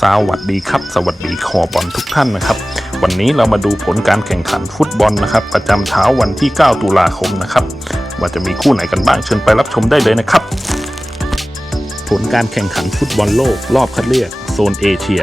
สวัสดีครับ สวัสดีคอบอลทุกท่านนะครับ วันนี้เรามาดูผลการแข่งขันฟุตบอลนะครับ ประจำเช้าวันที่ 9 ตุลาคมนะครับว่าจะมีคู่ไหนกันบ้างเชิญไปรับชมได้เลยนะครับ ผลการแข่งขันฟุตบอลโลก รอบคัดเลือกโซนเอเชีย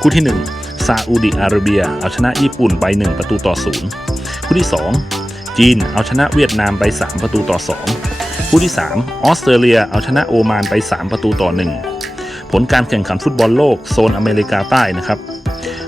คู่ที่ 1 ซาอุดิอาระเบีย เอาชนะญี่ปุ่นไป 1 ประตูต่อ 0 คู่ที่ 2 จีนเอาชนะเวียดนามไป 3 ประตูต่อ 2 คู่ที่ 3 ออสเตรเลียเอาชนะโอมานไป 3 ประตูต่อ 1 ผลการแข่งขันฟุตบอลโลกโซนอเมริกาใต้นะครับ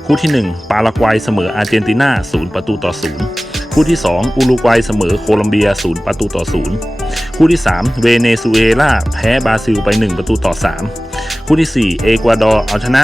คู่ที่ 1 ปารากวัยเสมออาร์เจนตินา0 ประตูต่อ 0 คู่ที่ 2 อุรุกวัยเสมอโคลอมเบีย 0 ประตูต่อ 0 คู่ที่ 3 เวเนซุเอลาแพ้บราซิลไป 1 ประตูต่อ 3 คู่ที่ 4 เอกวาดอร์เอาชนะ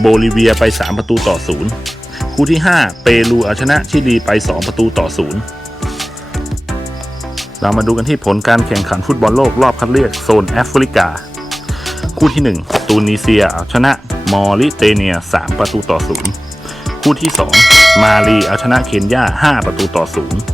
โบลิเวียไป 3 ประตูต่อ 0 คู่ที่ 5 เปรูเอาชนะชิลีไป 2 ประตูต่อ 0เรามาดูกันที่ผลการแข่งขันฟุตบอลโลกรอบคัดเลือกโซนแอฟริกา คู่ที่ 1 ตูนิเซียเอาชนะมอริเตเนีย 3 ประตูต่อ0คู่ที่ 2 มาลีเอาชนะเคนยา 5 ประตูต่อ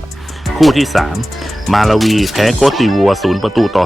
0คู่ที่ 3 มาลาวีแพ้โกติวัว 0 ประตูต่อ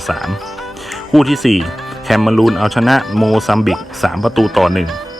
3 คู่ที่ 4 แคมเมรูนเอาชนะโมซัมบิก 3 ประตูต่อ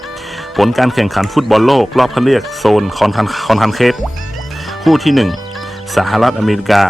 1 ผลการแข่งขันฟุตบอลโลกรอบคัดเลือกโซนคอนคันคอนคันเคสคู่ที่ 1 สหรัฐอเมริกา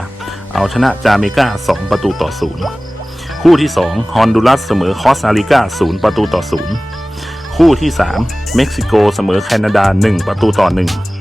เอาชนะจาเมกา 2 ประตูต่อ 0 คู่ที่ 2 ฮอนดูรัสเสมอคอสตาริกา0 ประตูต่อ 0 คู่ที่ 3 เม็กซิโกเสมอแคนาดา 1 ประตูต่อ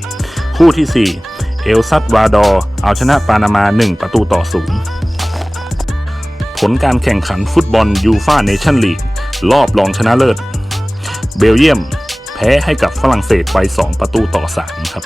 1 คู่ที่ 4 เอลซัลวาดอร์เอาชนะปานามา 1 ประตูต่อ 0 ผลการแข่งขันฟุตบอลยูฟ่าเนชั่นลีกรอบรองชนะเลิศ เบลเยียม แพ้ให้กับฝรั่งเศสไป 2 ประตูต่อ 3 ครับ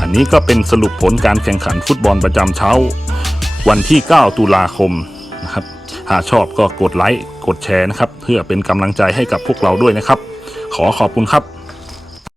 อันนี้ก็เป็นสรุปผลการแข่งขันฟุตบอลประจำเช้า วันที่ 9 ตุลาคม นะครับ หากชอบก็กดไลค์กดแชร์นะครับ เพื่อเป็นกำลังใจให้กับพวกเราด้วยนะครับ ขอขอบคุณครับ